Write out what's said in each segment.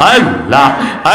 আল্লাহ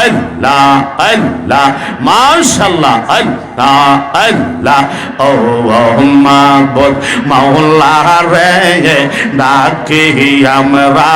আল্লাহ আল্লাহ মাশাল্লাহ আল্লাহ আল্লাহ। ও মাবুদ মাওলা রে ডাকি আমরা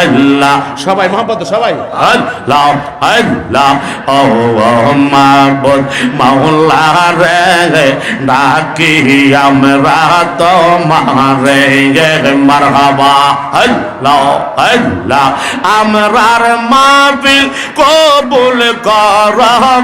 আল্লাহ সবাই মোহাম্মদ সবাই। আল্লাহ আল্লাহ ও মাবুদ মাওলা রে ডাকি আমরা তোমারে মারহাবা। আল্লাহ আল্লাহ আমরার মাহফিল কবুল কর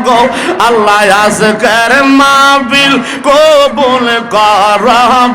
গো আল্লাহ আজকের মাহফিল কবুল কর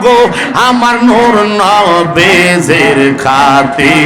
গো আমার নূর নবেজের খাতিরে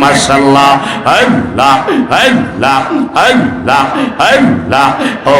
মাশাল্লাহ আল্লাহ আল্লাহ। আল্লাহ আল্লাহ ও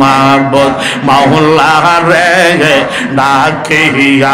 মাহবুদ মাওলা রে ডাকি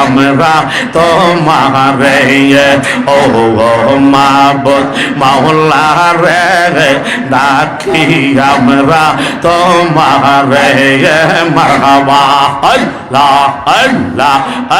আমরা তোমারে ও মাহবুদ মাওলা রে ডাকি আমরা তোমারে মারহাবা। আল্লাহ আল্লাহ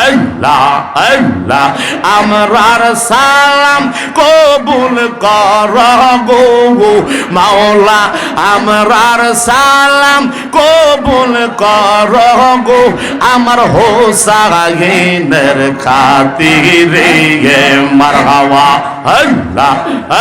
আল্লাহ আল্লাহ আমরার সালাম কবুল কর গো মাওলা আমরার সালাম কবুল কর গো। আমার হোসাইনের খাতিরে মারহাবা। আল্লাহ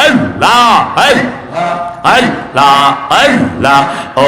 আল্লাহ আল্লাহ আল্লাহ আল্লাহ। ও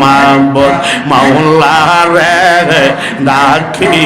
মাবুদ মাওলা রে ডাকি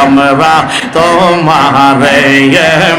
আমরা তোমারে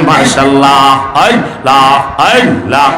মাশাল্লাহ, আল্লাহ আল্লাহ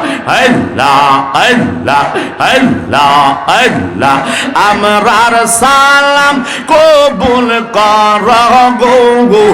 আল্লাহ আল্লাহ আল্লাহ আল্লাহ। আমরার সালাম কবুল কর গো গো।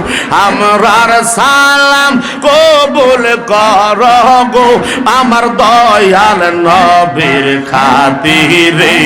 আমরার সালাম কবুল কর গো। আমার দয়াল নবীর খাতিরে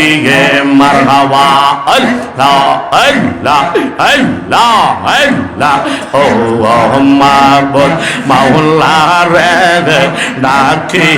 মারহাবা। আল্লাহ আল্লাহ আল্লাহ আল্লাহ। মাবুদ ডাকি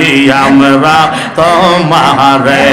আমরা তোমারে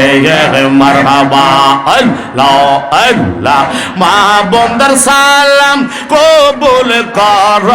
মারহাবা, আল্লাহ মা বন্দর সালাম কবুল কর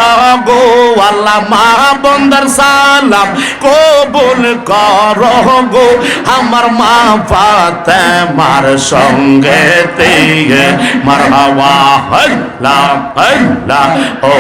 গো আল্লাহ, মা বন্দর সালাম কবুল কর গো। আমার মা পাতে মার সঙ্গে তেগে মারহাবা আল্লাহ ও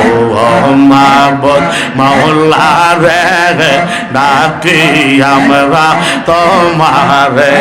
মাবুদ মাওলা রে ডাকি আমরা তোমারে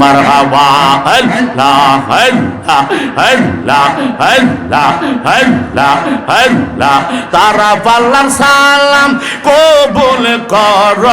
মারহাবা আল্লাহ আল্লাহ আল্লাহ আল্লাহ আল্লাহ তারা পাল্লার সালাম কবুল কর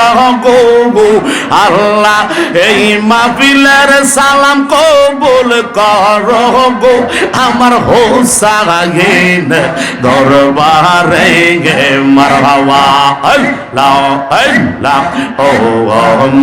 গো আল্লাহ এই মাহফিলের সালাম কবুল কর গো আমার হোসাইন দরবারে গে মারহাবা আল্লাহ আল্লাহ ও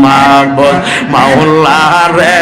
মাবুদ মাওলা রে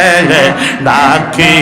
ডাকি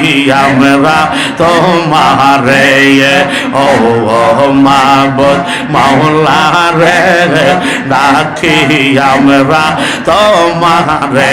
আমরা তোমারে ও মাবুদ মাওলা রে ডাকি আমরা তোমারে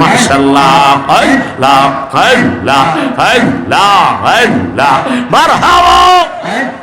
মাশাল্লাহ আল্লাহ আল্লাহ আল্লাহ আল্লাহ মারহাবা!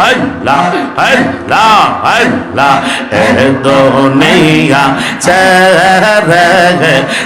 আল্লাহ আল্লাহ আল্লাহ এ দুনিয়া ছেড়ে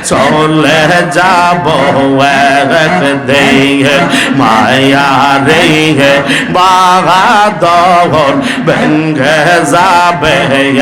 চলে যাব একদিন মায়া রে বাগাদর ভেঙ্গে যাবে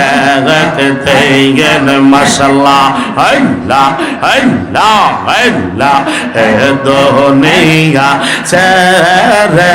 একদিন মশলা আল্লাহ আল্লাহ আল্লাহ এ দুনিয়া ছেড়ে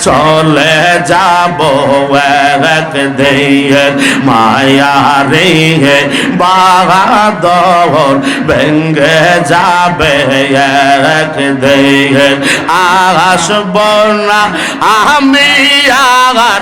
চলে যাব একদিন মায়া রে বাগাদর ভেঙ্গে যাবে একদিন আসব না আমি আগার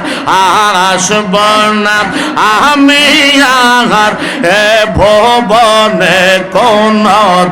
আসব না আমি আগার এ ভবনে কোন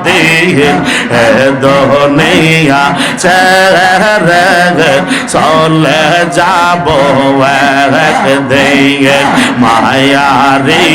এ দনিয়া ছেড়ে চলে যাব একদিন মায়ারি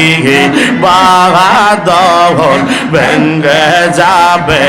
বাহাদল ভেঙ্গে যাবে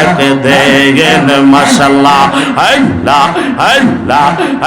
একদিন মশাল্লাহ আল্লাহ আল্লাহ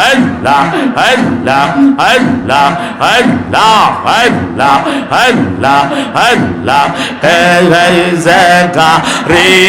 আল্লাহ আল্লাহ আল্লাহ আল্লাহ আল্লাহ আল্লাহ আল্লাহ এই জায়গা রে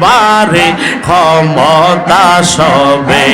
বারে ক্ষমতা সবে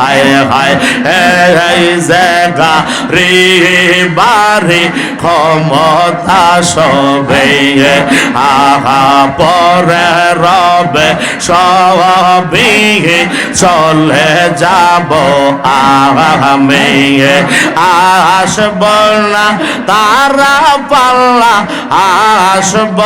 আয় হায় এই জায়গা রে বারে ক্ষমতা সবে আহা পরে রবে সবে চলে যাব আমি আসব না তারা পাল্লা আসব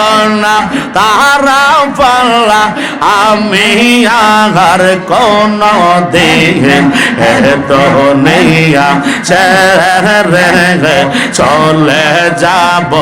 না তারা পাল্লা, আমি আগার কোন দিন এত নেইয়া ছেড়ে চলে যাব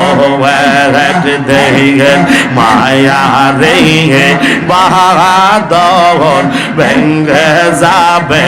একদিন মায়া রে বাহাদর ভেঙ্গ যাবে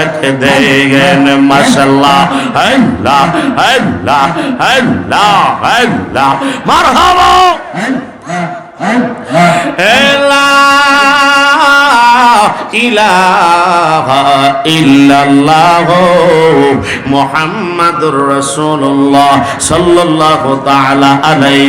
এক দেগেন মাশাল্লাহ আল্লাহ আল্লাহ আল্লাহ আল্লাহ মারহাবা। রসুল্লাহ সাল আলাই